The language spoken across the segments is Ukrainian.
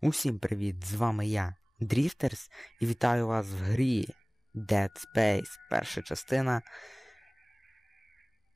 Усім привіт! З вами я, Дріфтерс, і вітаю вас в грі Dead Space, перша частина.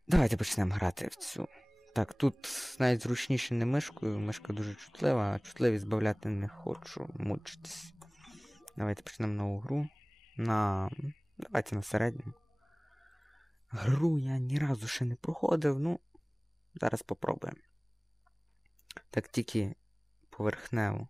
Давайте почнемо грати в цю. Так, тут навіть зручніше не мишкою, мишка дуже чутлива, а чутливість збавляти не хочу мучитись. Давайте почнемо нову гру. На. Давайте на середньому. Гру я ні разу ще не проходив, ну. Зараз попробуємо. Так тільки поверхнево.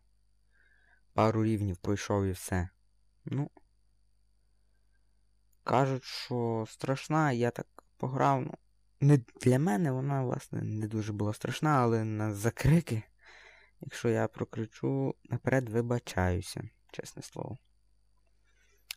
Пару рівнів пройшов і все. Ну. Кажуть, що страшна, я так пограв. Ну, не Для мене вона, власне, не дуже була страшна, але на закрики, якщо я прокричу, наперед вибачаюся, чесне слово.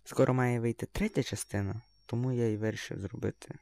Скоро має вийти третя частина, тому я і вирішив зробити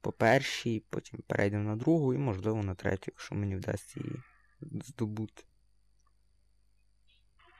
по першій, потім перейдемо на другу і, можливо, на третю, якщо мені вдасться її здобути.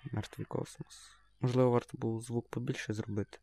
Мертвий космос. Можливо, варто було звук побільше зробити.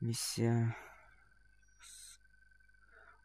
Місія.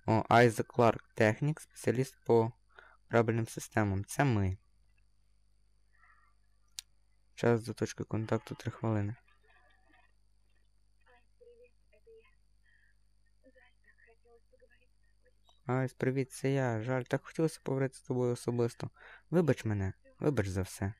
О, Айзек Кларк, технік, спеціаліст по корабельним системам. Це ми. Час до точки контакту 3 хвилини. Айс, привіт, це я. Жаль, так хотілося поговорити з тобою особисто. Вибач мене, вибач за все.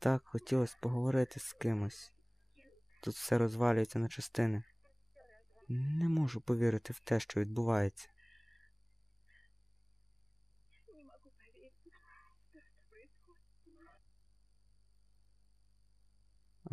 Так хотілося поговорити з кимось. Тут все розвалюється на частини. Не можу повірити в те, що відбувається.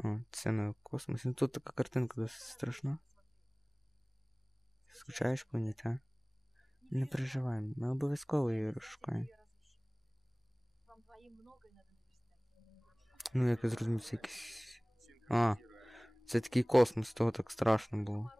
Не. О, це ми в космосі. Ну, Тут така картинка досить страшна. Скучаєш по ній, та? Не переживай, ми обов'язково її розшукаємо. Ну, як я зрозумів, це якийсь. А, це такий космос, того так страшно було.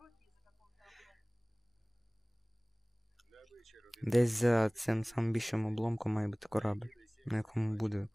Десь за цим самим більшим обломком має бути корабль, на якому буде.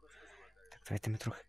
Так, давайте ми трохи.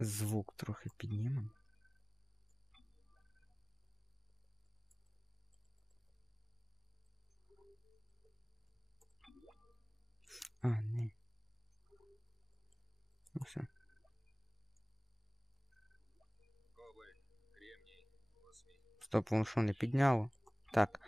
Звук трохи піднімемо. А, ні. Ну все. Стоп, воно що не підняло? Так.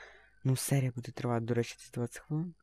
Ну, серія буде тривати, до речі, десь 20 хвилин.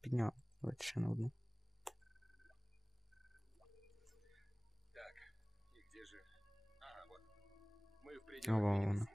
Підняло. Давайте ще на одну. И где же? Ага, вот. Мы в А, пределах вон Минимуса.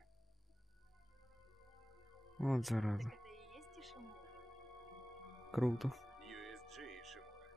воно. От зараза. Это и есть Ишимура? Круто. USG и Шимура.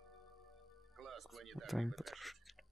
Класс Отам планетарный потрошки. потрошитель.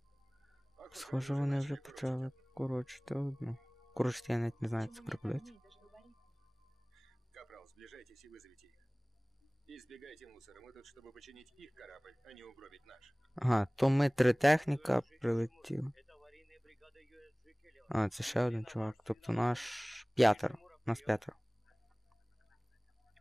Похоже, Схоже, мы вони уже вже начали почали коротшити одну. Коротшити я навіть не знаю, як це Почему нет прикладати. огней даже говорить? Капрал, сближайтесь и вызовите их. Избегайте мусора. Мы тут, чтобы починить их корабль, а не угробить наш. Ага, то ми три техніка прилетіли. А, це ще один чувак. Тобто наш п'ятеро. Нас п'ятеро.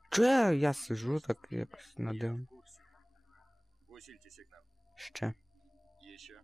Чого я, я сижу так якось Я надивно? в курсе. Усильте сигнал. Ще. Еще.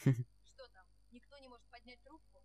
Что там? Никто не может поднять трубку?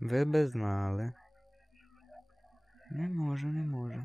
Ви би знали. Не можу, не можу.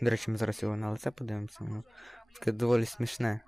До речі, ми зараз його на лице подивимося. Воно таке доволі смішне.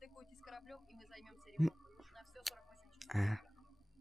Стыкуйтесь с кораблем, и мы займемся ремонтом. На все 48 часов. Е,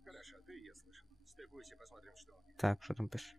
Хорошо, ты я слышал. Стыкуйся, посмотрим, что у них. так, що там пише?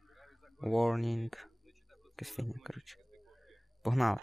Warning. Якась фігня, коротше. Погнали.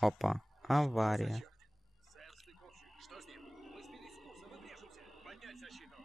Опа. Аварія. Что с ним? Мы сбились с курса, мы движемся. Поднять защиту.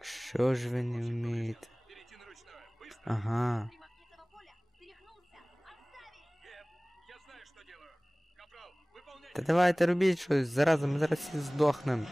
Що ж ви не вмієте? Перейти на ручное. Быстро. Ага. Примагнитного поля! Перегнулся! Отставить! Кэп, я знаю, что делаю. Капрал, выполняйте. Та давайте робіть щось, зараза, ми зараз всі здохнемо.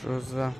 Що за.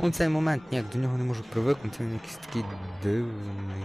У цей момент ніяк до нього не можу привикнути, він якийсь такий дивний.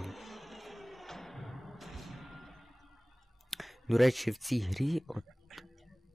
До речі, в цій грі от,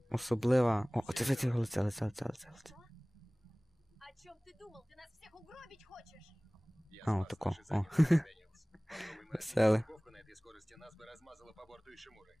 особлива. О, оце це це лице, лице, лице, лице, лице. О чем ты думал? Ты нас всех угробить хочешь? Я А, спас вот такого. наши задние О. ноги, Дэниелс. Попробуй мы Веселый. отменить парковку на этой скорости, нас бы размазало по борту Ишимуры.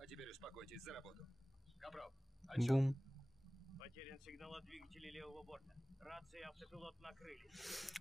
А теперь успокойтесь за работу. Капрал, о чем? Бум. Потерян сигнал от двигателей левого борта. Рации автопилот накрыли.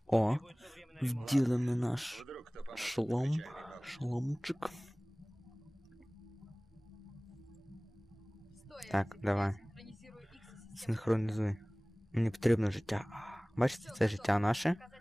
О, Требуется временная эвакуация. вділимо наш Вдруг кто поможет шлом. отвечать на вопрос. Шломчик. Так, давай. Синхронізуй. Мені потрібно життя. Бачите, це життя наше. В.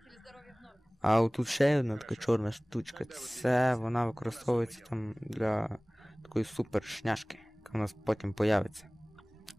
А отут ще одна така чорна штучка. Це вона використовується там для такої супер шняшки, яка у нас потім появиться.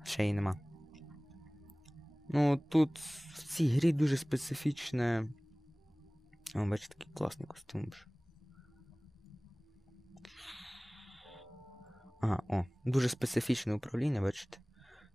Ще її нема. Ну тут в цій грі дуже специфічне. О, бачите, такий класний костюм. Ага, о, дуже специфічне управління, бачите?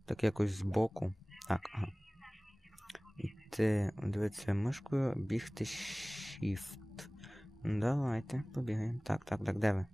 Так якось збоку. Так, ага. Іти, дивитися мишкою, бігти Shift. Давайте, побігаємо. Так, так, так, де ви?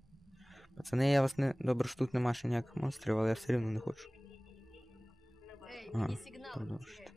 Пацани, я вас не. Добре, що тут нема ще ніяких монстрів, але я все рівно не хочу. Эй, А, не сигнал. продолжить.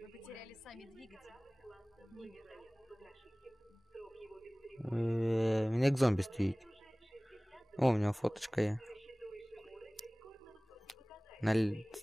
Мы потеряли сами двигатель. Е, Він як зомбі стоїть. О, у нього фоточка є. На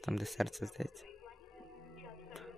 там, де серце здається.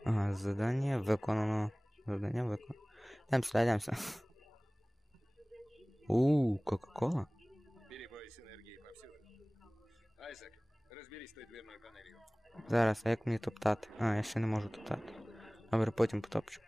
Ага, задання виконано. Задання виконано. Йдемо сюди. Ууу, Кока-Кола. Айзек, разберись с той дверной панелью. Зараз, а як мені топтати? А, я ще не можу топтати. Добре, потім потопчу.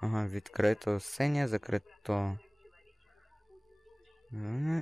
Ага, відкрито синє, закрито.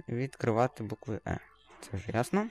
Відкривати букви Е. Це вже ясно?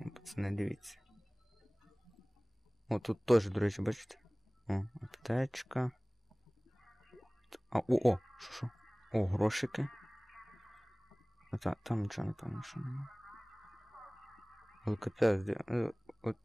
О, Пацани, дивіться. О, тут теж, до речі, бачите? О, аптечка. А, о, о, що, що? О, грошики. А та, там нічого, напевно, що немає. Але капець, е, от.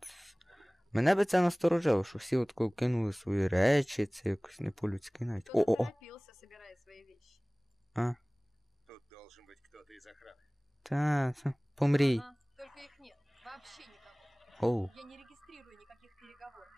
Мене би це насторожило, що всі от коли кинули свої речі, це якось не по-людськи навіть. О-о-о! А, охраны. та, та, помрій. Ага, только их нет. Вообще никого. Оу. Я не регистрирую никаких переговоров.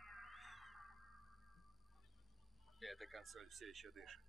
Эта консоль все еще дышит.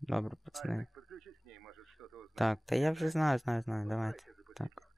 Добре, пацани. Айзек, подключись к ней, может что-то узнать. Так, та я вже знаю, знаю, знаю, давайте. Постарайся запустить Так. код.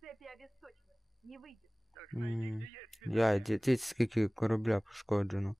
Цепи обесточены. Не выйдет. М, Я, ді- дивіться, скільки корабля пошкоджено.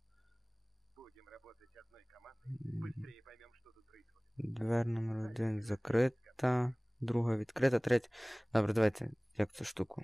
Будем работать одной командой. М, Быстрее поймем, что тут происходит. Двер номер один закрита. Друга відкрита, третя. Добре, давайте. Як цю штуку?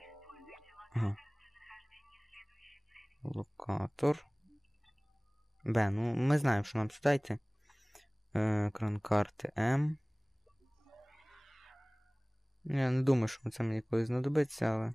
Ага. Локатор. Б, ну ми знаємо, що нам сюди йти. Е, Екран карти М. Я не думаю, що це мені колись знадобиться, але.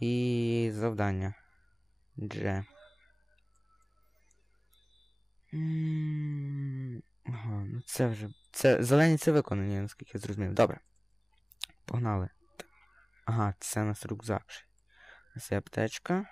І завдання. Дж. Ага, ну це вже. Це зелені це виконані, наскільки я зрозумів. Добре. Погнали. Ага, це у нас рюкзак. Це аптечка.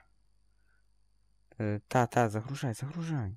Е, Та, та, загружай, загружай.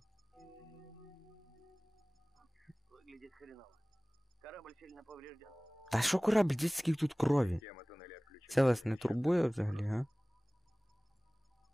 Выглядит хреново. Корабль сильно поврежден. Та що корабль, дивіться, скільки тут крові. Це вас не турбує взагалі, га?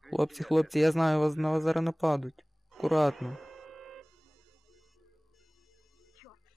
Хлопці, хлопці, я знаю, вас на вас зараз нападуть. Акуратно.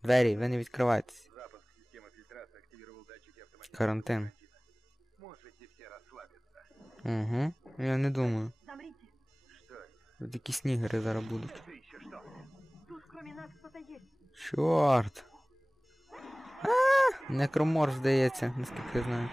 Двері, ви не відкривайтесь. Запуск системы фильтрации активировал датчики автоматического Карантин. карантина. Можете все расслабиться. Угу. Я не думаю. Замрите. Что это? Тут якісь снігери зараз будуть. Это еще что? Тут кроме нас кто-то есть. Чорт. А, некроморф, здається, наскільки я знаю.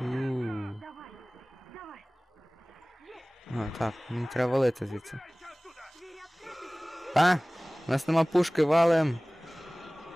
Ууу. Давай. Давай. А, так, мені треба валити звідси. Двери открыты. А! У нас нема пушки, валим!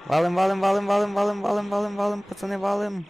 Валим, валим, валим, валим, валим, валим, валим, валим, пацани, валим.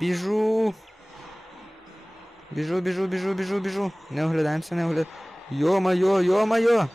Біжу. Біжу, біжу, біжу, біжу, біжу. Не оглядаємося, не оглядаємося. Йо-майо, йо-майо!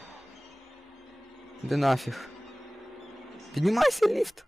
Де нафіг? Піднімайся, ліфт!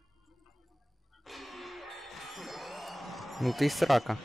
Ну ти й срака.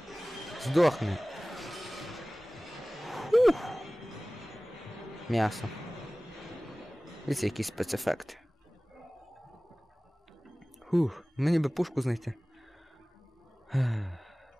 Здохни. Ух. М'ясо. Дивіться, якісь спецефекти. Фух, мені би пушку знайти.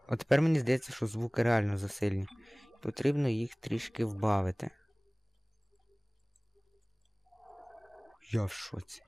От тепер мені здається, що звуки реально засильні. Потрібно їх трішки вбавити. Я в шоці.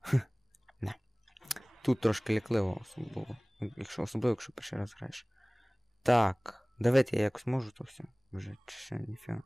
Хм, не. Тут трошки лякливо особливо. Якщо особливо, якщо перший раз граєш. Так. Давайте я якось можу то все. Вже чи ще ніфіга.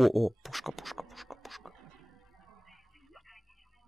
О, о, пушка, пушка, пушка, пушка.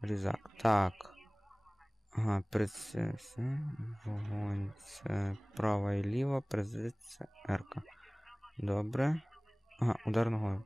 Різак. Так. Ага, прицес. Вогонь. Це права і ліва, прицес це Рка. Добре. Ага, удар ногою.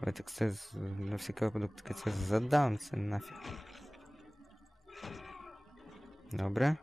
Давайте це з- на всякий випадок таки це задам, це нафіг. Добре.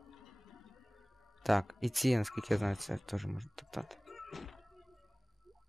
Так, і ці, наскільки я знаю, це теж можна топтати.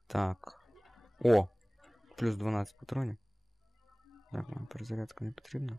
Так. О! Плюс 12 патронів. Так, нам перезарядка не потрібна.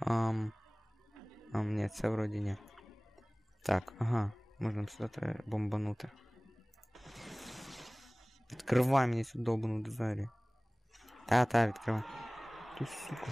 Ам. Ам, ні, це вроді ні. Так, ага. Можна сюди треба бомбанути. Відкривай мені цю довбану двері. Та-та, відкривай. Ти сука.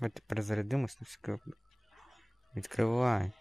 Давайте перезарядимось на випадок. Відкривай.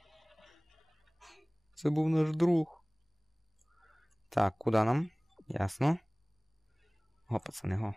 Це був наш друг. Так, куди нам? Ясно. Го, пацани, го.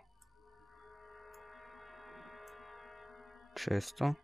Чисто.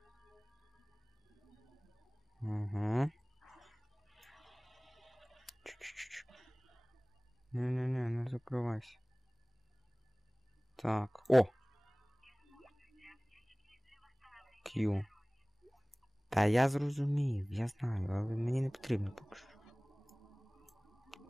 Угу. Чу-чу-чу. Не-не-не, не закривайся. Так. О! Q. Та я зрозумів, я знаю, але мені не потрібно поки що.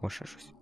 О, ще щось.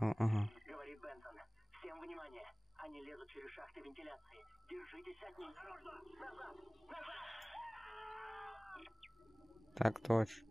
О, ага. Говорит Бенсон. Всем внимание. Они лезут через шахты вентиляции. Держитесь от них. Назад! Так точно.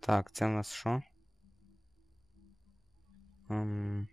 Так, це в нас що? Ем...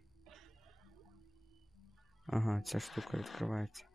Ага, ця штука відкривається.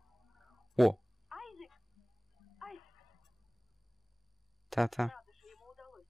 О! Айзек! Айзек! Та-та. Рада, что ему удалось.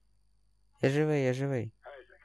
Я живий, я живий. Айзек,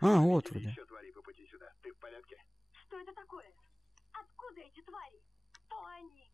А, от видели ви. еще твари по пути сюда. Ты в порядке? Что это такое? Откуда эти твари? Кто они?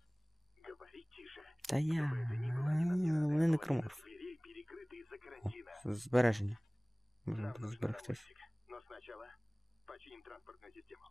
Говори тише. Та я. Чтобы это не было А, ненасытная Вони не бойня, кроморф. Дверей перекрыты из-за карантина. Збереження. Можна Нам буде нужен зберегтись. Сначала Починим транспортную систему.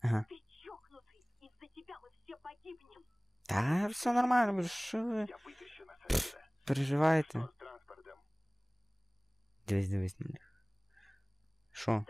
Ага. Ты чокнутый, из-за тебя мы все погибнем. Да, все нормально, вы что вы... Я вытащу нас отсюда. Переживаете? Дивись, дивись на них. Шо?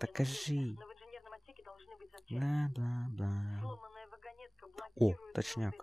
Докажи. Бла-бла-бла. О, точняк.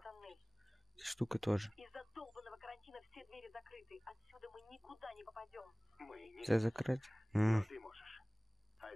Штука тоже. Все закрыто. Mm.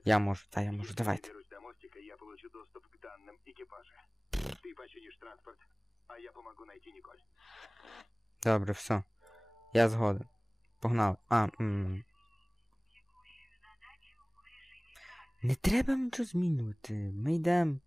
Я можу, та я можу, если давайте. доберусь до мостика, я получу доступ к данным экипажа. Ты починишь транспорт, а я помогу найти Николь. Добре, все. Я згоден. Погнали. А, м. Не треба нічого змінювати. Ми йдемо.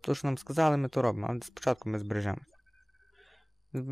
То, що нам сказали, ми то робимо, але спочатку ми збережемось.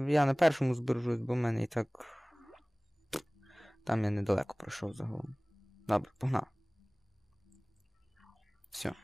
Я на першому збережусь, бо в мене і так. Там я недалеко пройшов загалом. Добре, погнали. Все.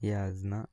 Я знаю.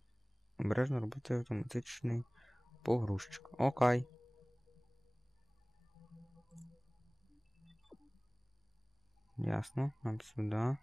Обережно робити автоматичний погрузчик. Окей. Ясно. Нам сюди.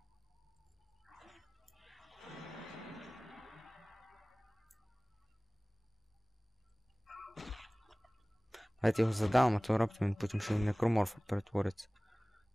Давайте його задам, а то раптом він потім ще в некроморфа перетвориться.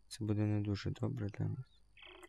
Це буде не дуже добре для нас.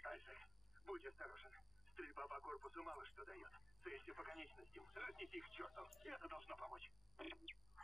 Айзек, будь осторожен. Стрельба по корпусу мало что дает. Целься по конечностям. Разнеси их к. Это должно помочь.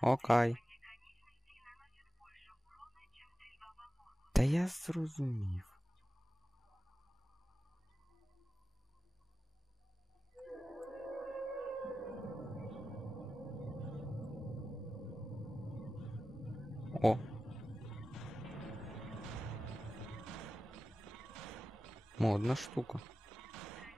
Окей. Та я зрозумів. О. Модна штука.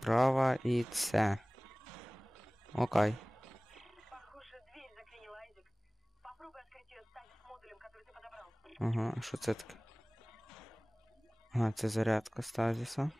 Права і це. Окей. Похоже, дверь заклинила Айзек. Попробуй открыть Ага, а що це таке? Ага, це зарядка стазіса.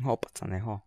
Го, пацани, го.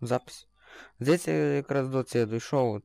Запис. Здається, я якраз до цього дійшов. От.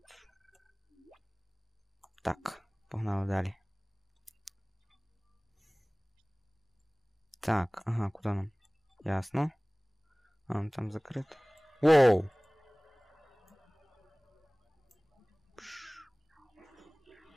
Так, погнали далі. Так, ага, куди нам? Ясно. А, ну там закрито. Воу!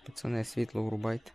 Пацани, світло врубайте.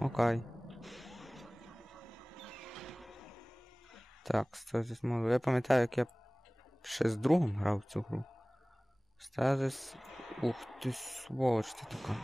Окей. Так, стазис модуль. Я пам'ятаю, як я ще з другом грав цю гру. Стазис. Ух ти, сволоч ти така.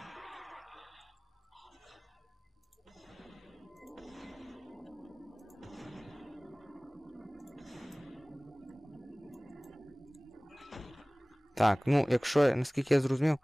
Так, ну, якщо, наскільки я зрозумів,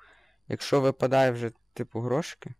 якщо випадає вже, типу, грошики.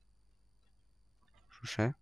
Що ще?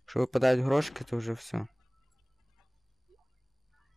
Якщо випадають грошики, то вже все.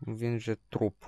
Він вже труп.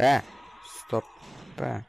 Е! Стоп. Е.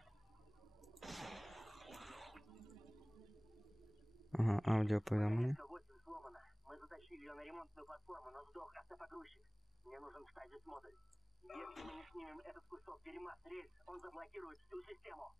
Ага, аудіоповідомлення. Ка-8 сломана. Мы затащили ее на ремонтную платформу, но сдох автопогрузчик. Мне нужен стазис-модуль. Если мы не снимем этот кусок дерьма с рельс, он заблокирует всю систему.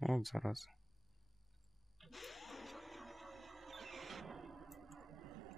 От зараз.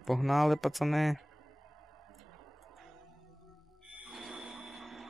Погнали, пацани.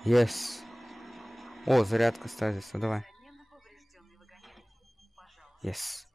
Єс. О, зарядка стазіса, давай. Несомненно, поврежденный вагонет. Пожалуйста. Єс.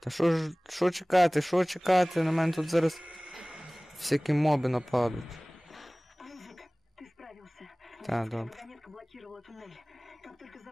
Та що ж, що чекати, що чекати? На мене тут зараз всякі моби нападуть. Рыжик, ты справился. Да, добре. Вагонетка блокировала туннель.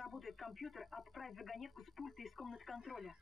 Заработает компьютер, отправь вагонетку с пульта из комнаты контроля.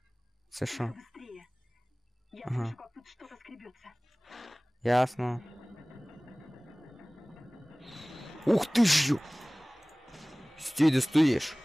Только быстрее. Я Ага. слышу, как тут что-то скребется. Ясно. Ух ти ж! де стоїш.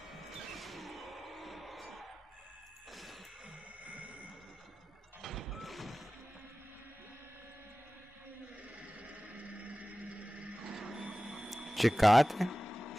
Чекати?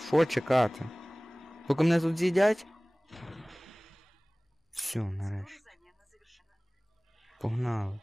Що чекати? Поки мене тут з'їдять? Все, нарешті. Погнали.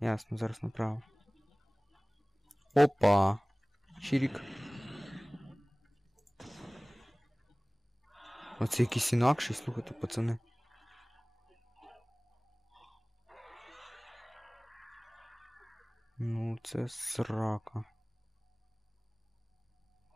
Ясно, зараз направо. Опа. Чирік. Оце якийсь інакший, слухайте, пацани. Ну, це срака.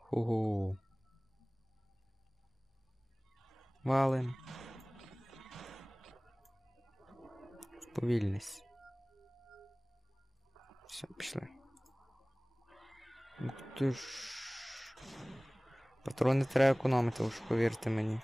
Хо-хо. Валим. Повільність. Все, пішли. Ти ж. Патрони треба економити, уж повірте мені.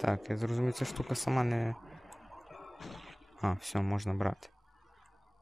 Так, я зрозумів, ця штука сама не. А, все, можна брати.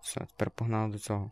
Все, тепер погнали до цього.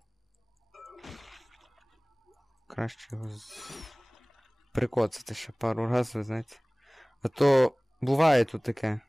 Краще його з... прикоцати ще пару разів, знаєте. А то буває тут таке.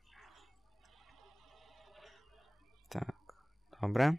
Так, добре.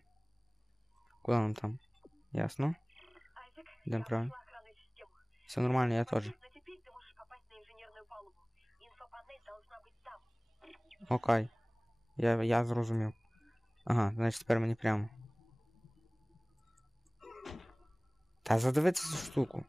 Куди нам там? Ясно. Я правильно. Все нормально, я теж. Но теперь ты можешь попасть на инженерную палубу. Инфопанель должна быть там. Окей. Я, я зрозумів. Ага, значить тепер мені прямо. Та задивиться цю штуку.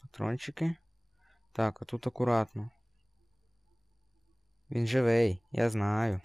Патрончики. Так, а тут акуратно. Він живий, я знаю.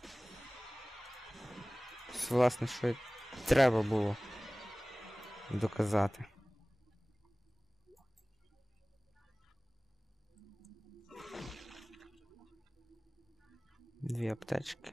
Власне, що треба було доказати. Дві аптечки.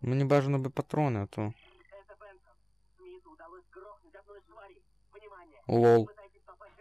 Мені бажано би патрони, а то. Это Бенсон. Смиту удалось грохнуть одну из тварей. Внимание! Лол. Пытайтесь попасть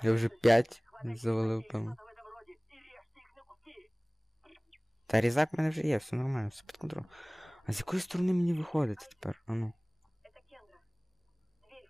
в Я вже 5 Хватайте завалив, людей, певно. что-то в этом роде, и режьте их на куски. Та різак в мене вже є, все нормально, все під контролем. А з якої сторони мені виходити тепер? А ну. Это Кендра. Дверь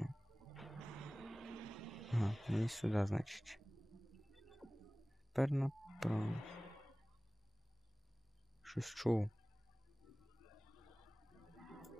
в Ага, мені сюди, значить. Тепер направо. Щось чув.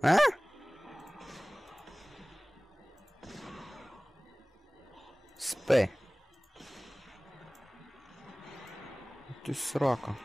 А? Спи. Ти срака.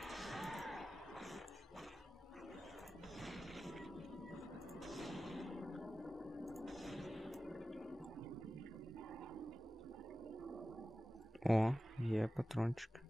О, є патрончик.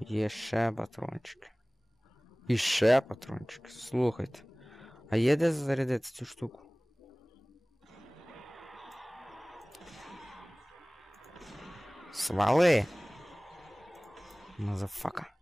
Є ще патрончик. І ще патрончик. Слухайте. А є де зарядити цю штуку? Свали! Мазафака.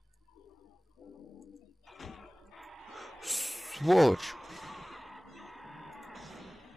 Сволоч!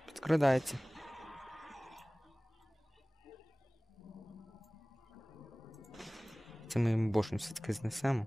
Підкрадається. Це ми йому бошню все-таки знесемо.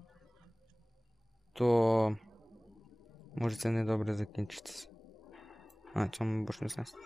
То може це недобре закінчитися. А, цьому бошню знести.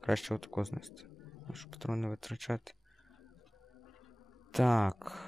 Краще отако знести. Щоб патрони витрачати. Так.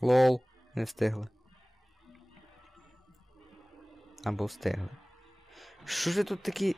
Лол, не встигли. Або встигли. Що ж тут такі.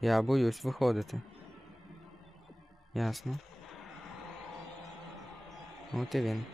Я боюсь виходити. Ясно. От і він.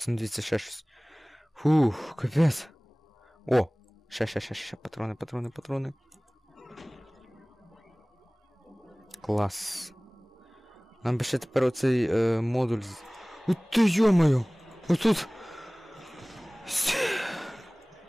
Пацан, дивіться, ще щось. Фух, капець. О! Ще, ще, ще, ще. Патрони, патрони, патрони. Клас. Нам би ще тепер оцей е, модуль. з- О ти йомаю! Отут.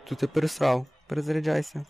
Тут я пересрав. Перезаряджайся.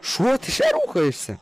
Що? Ти ще рухаєшся?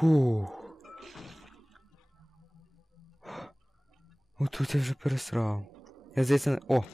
Фух. Отут я вже пересрав. Я здається не... О!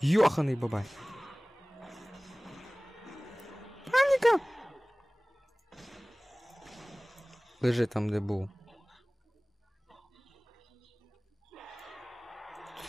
Йоханий бабай! Паніка! Лежи там, де був.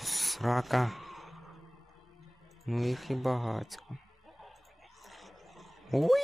Срака. Ну їх і багатько. Уй!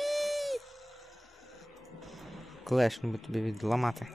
Клешну би тобі відламати.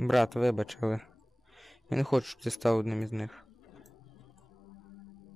Брат, вибач, але я не хочу, щоб ти став одним із них.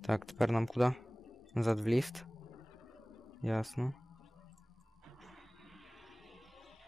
Так, тепер нам куди? Назад в ліфт. Ясно.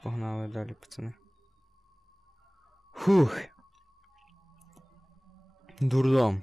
Погнали далі, пацани. Фух. Дурдом.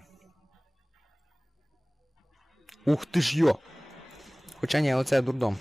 Ух ти ж йо! Хоча ні, оце дурдом.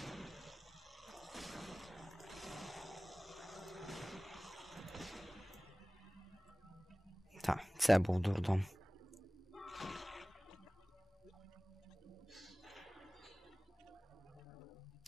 Так, це був дурдом.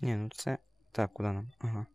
Ні, ну це. Так, куди нам? Ага.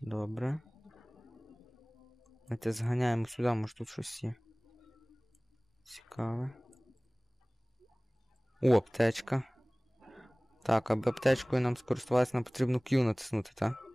Добре. Давайте зганяємо сюди, може тут щось є. Цікаве. О, аптечка. Так, аби аптечкою нам скористуватися, нам потрібно Q натиснути, так?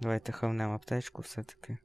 Давайте хавнемо аптечку все-таки.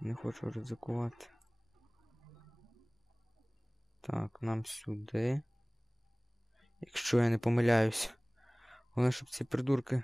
Не хочу ризикувати. Так, нам сюди. Якщо я не помиляюсь. Головне, щоб ці придурки.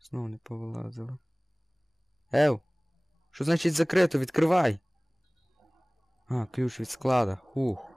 Знову не повилазили. Ев! Що значить закрито? Відкривай! А, ключ від склада. Хух.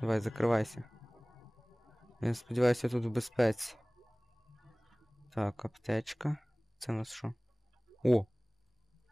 Давай, закривайся. Я сподіваюся, тут в безпеці. Так, аптечка. Це у нас що? О!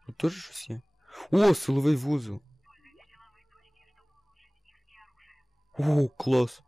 Тут теж щось є. О, силовий вузол. О, клас.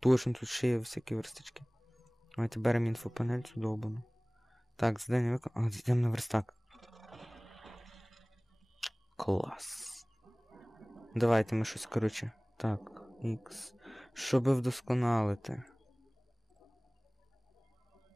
Точно тут ще є всякі верстачки. Давайте беремо інфопанель цю довбану. Так, задання виконано. А, йдемо на верстак. Клас. Давайте ми щось, коротше. Так, X. Щоб вдосконалити.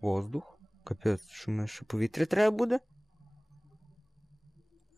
Воздух. Капець, що ми що повітря треба буде?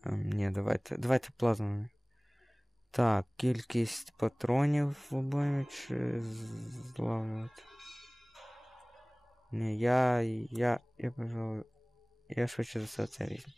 Ем, ні, давайте. Давайте плазмами. Так, кількість патронів в обоймі чи злавлювати. Ні, я. я. я пожалуй. Я швидше за все це візьму.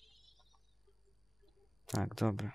Так, добре.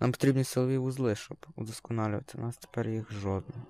Нам потрібні силові вузли, щоб удосконалювати. У нас тепер їх жодно.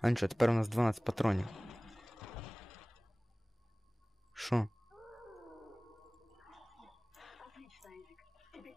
А нічого, тепер у нас 12 патронів. Що? Отлично, Эдик. Теперь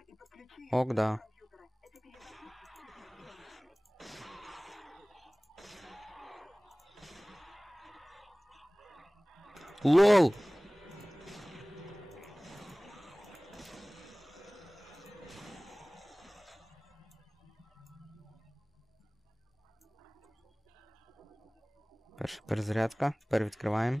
Перша перезарядка. Тепер відкриваємо.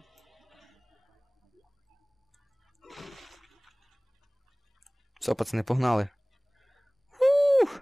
Все, пацани, погнали. Ух!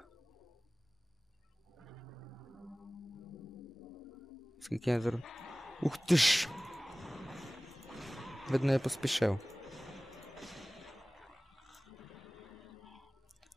Скільки я зараз. Ух ти ж! Видно, я поспішив.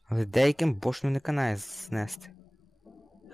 Але деяким бошню не канає знести.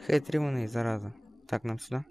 Хитрі вони, зараза. Так, нам сюди.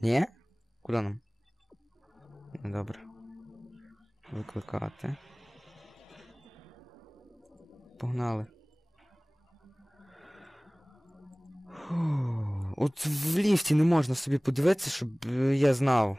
Ні? Куди нам? Добре. Викликати. Погнали. Фу. От в ліфті не можна собі подивитися, щоб е, я знав.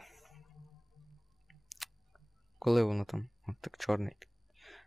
Коли воно там? От так чорний.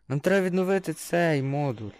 Нам треба відновити цей модуль.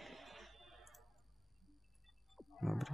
Добре.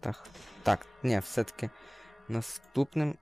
Так. Так, ні, все-таки наступним.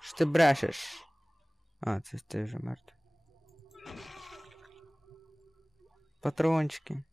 Що ти брешеш? А, це ти вже мертвий. Патрончики.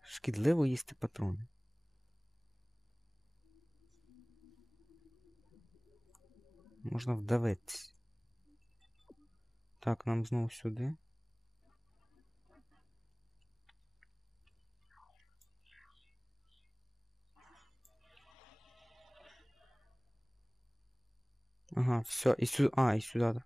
Шкідливо їсти патрони. Можна вдавитись. Так, нам знову сюди. Ага, все, і сюди. А, і сюди. да.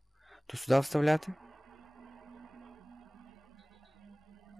То сюди вставляти?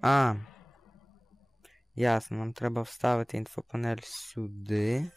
А. Ясно, нам треба вставити інфопанель сюди.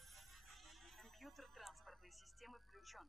Компьютер транспортной системы включен.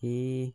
І.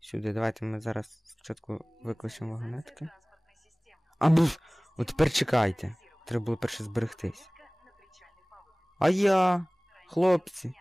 Сюди. Давайте ми зараз спочатку викличемо вагонетки. А буф! От тепер чекайте. Треба було перше зберегтись. А я. Хлопці.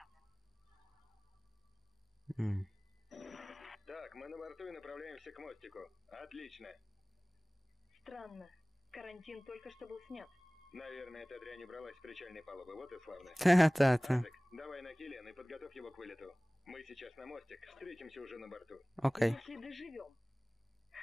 Так, мы на борту и направляемся к мостику. Отлично. Странно. Карантин только что был снят. Наверное, эта дрянь убралась с причальной палубы. Вот и славно. Та-та-та. Давай на Киллиан и подготовь его к вылету. Мы сейчас на мостик, встретимся уже на борту. Окей. Если доживем.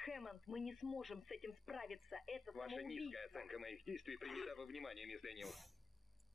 Хэммонд, мы не сможем с этим справиться. Это Ваша низкая оценка моих действий принята во внимание, мисс Дэниел.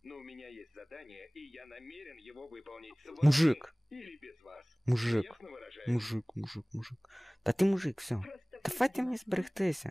Но у меня есть задание, и я намерен его выполнить с вами Мужик. или без вас. Мужик. Мужик, мужик, мужик. Та ти мужик, все. Просто Давайте мені зберегтися.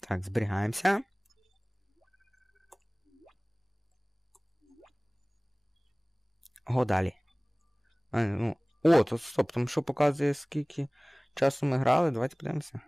Так, зберігаємося. Го далі. А, ну. О, то стоп, там що показує, скільки часу ми грали? Давайте подивимося.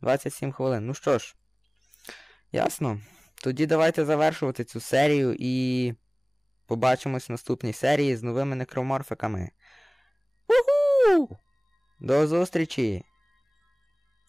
27 хвилин. Ну що ж. Ясно. Тоді давайте завершувати цю серію і побачимось в наступній серії з новими некроморфиками. Уху! До зустрічі!